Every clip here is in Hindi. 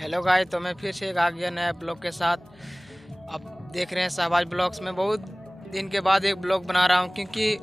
हेलो गाइस तो मैं फिर से एक आ गया नया ब्लॉग के साथ। अब देख रहे हैं शहबाज ब्लॉग्स में बहुत दिन के बाद एक ब्लॉग बना रहा हूँ क्योंकि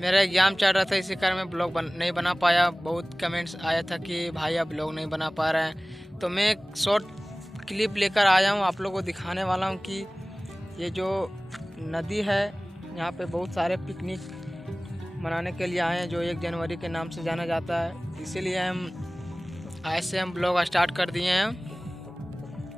मेरा एग्ज़ाम चल रहा था इसी कारण मैं ब्लॉग बन, नहीं बना पाया। बहुत कमेंट्स आया था कि भाई आप ब्लॉग नहीं बना पा रहे हैं। तो मैं एक शॉर्ट क्लिप लेकर आया हूँ आप लोगों को दिखाने वाला हूँ कि ये जो नदी है यहाँ पे बहुत सारे पिकनिक मनाने के लिए आए हैं जो एक जनवरी के नाम से जाना जाता है। इसीलिए हम आज से हम ब्लॉग स्टार्ट कर दिए हैं।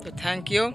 तो थैंक यू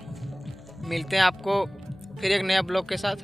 मिलते हैं आपको फिर एक नया ब्लॉग के साथ।